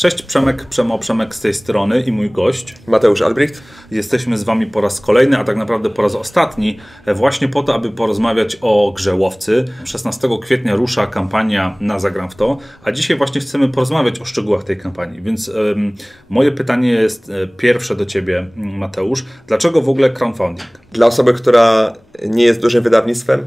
Cześć Przemek, Przemo Przemek z tej strony i mój gość. Mateusz Albrecht. Jesteśmy z Wami po raz kolejny, a tak naprawdę po raz ostatni, e, właśnie po to, aby porozmawiać o grze Łowcy. 16 kwietnia rusza kampania na Zagram w to, a dzisiaj właśnie chcemy porozmawiać o szczegółach tej kampanii. Więc um, moje pytanie jest e, pierwsze do Ciebie, Mateusz. Dlaczego w ogóle crowdfunding? Dla osoby, która nie jest dużym wydawnictwem,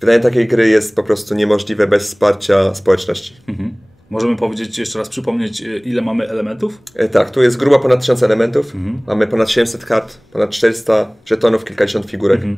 wydanie takiej gry jest po prostu niemożliwe bez wsparcia społeczności. Mhm. Możemy powiedzieć, jeszcze raz przypomnieć, e, ile mamy elementów? E, tak, tu jest grubo ponad 1000 elementów. Mhm. Mamy ponad 700 kart, ponad 400 żetonów, kilkadziesiąt figurek. Mhm.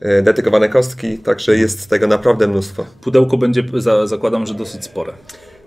E, dedykowane kostki, także jest tego naprawdę mnóstwo. Pudełko będzie, za, zakładam, że dosyć spore.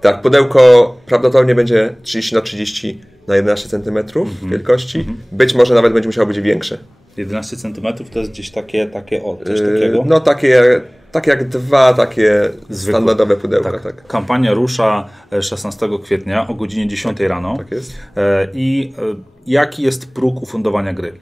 Tak, pudełko prawdopodobnie będzie 30 na 30 na 11 cm mhm. wielkości. Mhm. Być może nawet będzie musiało być większe. 11 cm to jest gdzieś takie, takie o, coś takiego? No takie tak jak dwa takie Zwykłe. standardowe pudełka. Tak. tak. Kampania rusza 16 e, kwietnia o godzinie 10 tak, rano. Tak jest. E, I e, jaki jest próg ufundowania gry?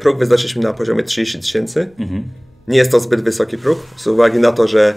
Próg wyznaczyliśmy na poziomie 30 tysięcy. Mhm. Nie jest to zbyt wysoki próg, z uwagi na to, że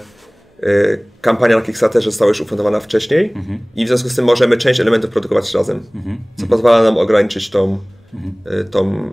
kampania na Kickstarterze została już ufundowana wcześniej mhm. i w związku z tym możemy część elementów produkować razem, mhm. co pozwala nam ograniczyć tą, mhm. tą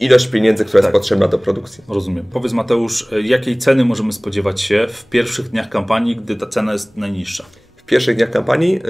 ilość pieniędzy, która tak. jest potrzebna do produkcji. Rozumiem. Powiedz Mateusz, e, jakiej ceny możemy spodziewać się w pierwszych dniach kampanii, gdy ta cena jest najniższa? W pierwszych dniach kampanii yy,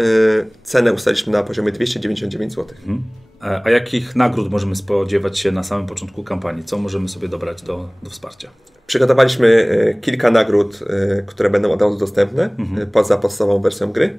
cenę ustaliliśmy na poziomie 299 zł. Mhm. A, jakich nagród możemy spodziewać się na samym początku kampanii? Co możemy sobie dobrać do, do wsparcia? Przygotowaliśmy y, kilka nagród, y, które będą od razu dostępne mhm. poza podstawową wersją gry.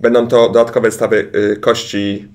Będą to dodatkowe zestawy kości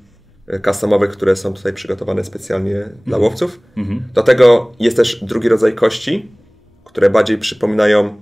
customowych, które są tutaj przygotowane specjalnie mm. dla mhm. łowców. Mm -hmm. Do tego jest też drugi rodzaj kości, które bardziej przypominają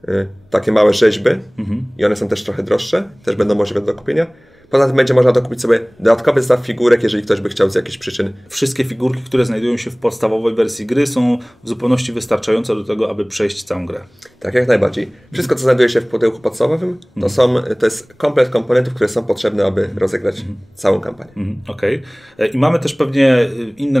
y, takie małe rzeźby mm -hmm. i one są też trochę droższe, też będą możliwe do kupienia. Poza tym będzie można dokupić sobie dodatkowy zestaw figurek, jeżeli ktoś by chciał z jakichś przyczyn. Wszystkie figurki, które znajdują się w podstawowej wersji gry są w zupełności wystarczające do tego, aby przejść całą grę. Tak, jak najbardziej. Wszystko, co znajduje się w pudełku podstawowym, to, mhm. są, to jest komplet komponentów, które są potrzebne, aby rozegrać mm. całą kampanię. Okej. Okay. E, I mamy też pewnie e, inne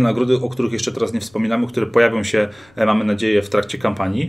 nagrody, o których jeszcze teraz nie wspominamy, które pojawią się, e, mamy nadzieję, w trakcie kampanii.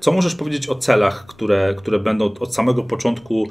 Co możesz powiedzieć o celach, które, które będą od samego początku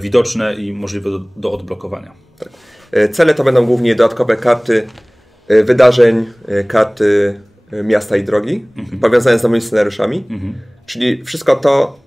widoczne i możliwe do, do odblokowania? Tak. Cele to będą głównie dodatkowe karty wydarzeń, karty miasta i drogi, mhm. powiązane z nowymi scenariuszami. Mhm. Czyli wszystko to,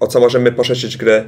o co możemy poszerzyć grę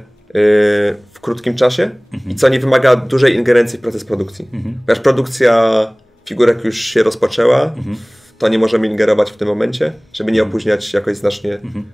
w krótkim czasie mhm. i co nie wymaga dużej ingerencji w proces produkcji. Mhm. Ponieważ produkcja figurek już się rozpoczęła, mhm. to nie możemy ingerować w tym momencie, żeby nie mhm. opóźniać jakoś znacznie mhm.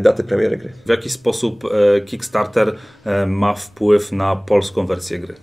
Daty premiery gry. W jaki sposób e, Kickstarter e, ma wpływ na polską wersję gry?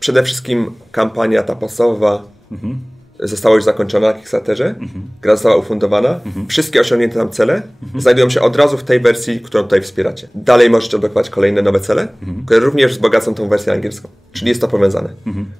Przede wszystkim kampania ta podstawowa mhm została już zakończona na Kickstarterze, mhm. gra została ufundowana, mhm. wszystkie osiągnięte tam cele mhm. znajdują się od razu w tej wersji, którą tutaj wspieracie. Dalej możecie odblokować kolejne nowe cele, które również wzbogacą tą wersję angielską, czyli jest to powiązane.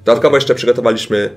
Dodatkowo jeszcze przygotowaliśmy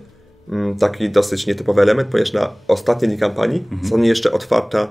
mm, taki dosyć nietypowy element, ponieważ na ostatnie dni kampanii zostanie jeszcze otwarta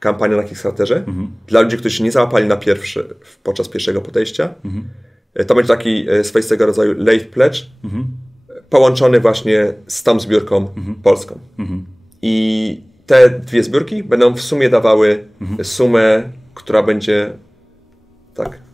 kampania na Kickstarterze dla ludzi, którzy się nie załapali na pierwszy, podczas pierwszego podejścia. To będzie taki e, swoistego rodzaju late pledge, połączony właśnie z tą zbiórką mhm. polską. Mhm. I te dwie zbiórki będą w sumie dawały mhm. sumę, która będzie tak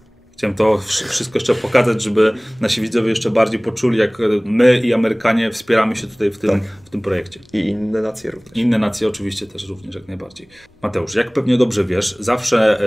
Chciałem to wszystko jeszcze pokazać, żeby nasi widzowie jeszcze bardziej poczuli, jak my i Amerykanie wspieramy się tutaj w tym, tak. w tym projekcie. I inne nacje również. Inne nacje oczywiście też również, jak najbardziej. Mateusz, jak pewnie dobrze wiesz, zawsze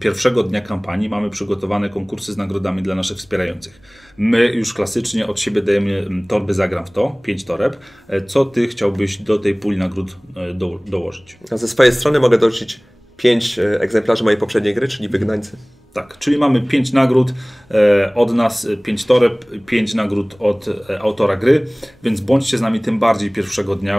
pierwszego dnia kampanii mamy przygotowane konkursy z nagrodami dla naszych wspierających. My już klasycznie od siebie dajemy torby Zagram w to, pięć toreb. E, co ty chciałbyś do tej puli nagród e, do, dołożyć? A ze swojej strony mogę dorzucić pięć e, egzemplarzy mojej poprzedniej gry, czyli Wygnańcy. Tak, czyli mamy pięć nagród e, od nas, e, pięć toreb, pięć nagród od autora gry, więc bądźcie z nami tym bardziej pierwszego dnia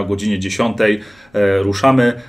o godzinie 10. Ruszamy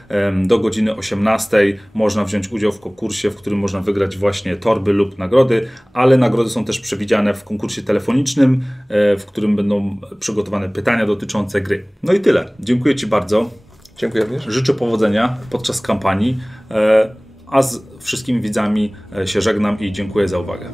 do godziny 18. Można wziąć udział w konkursie, w którym można wygrać właśnie torby lub nagrody, ale nagrody są też przewidziane w konkursie telefonicznym, w którym będą przygotowane pytania dotyczące gry. No i tyle. Dziękuję Ci bardzo. Dziękuję również. Życzę powodzenia podczas kampanii, e, a z wszystkimi widzami e, się żegnam i dziękuję za uwagę.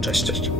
Cześć. Cześć.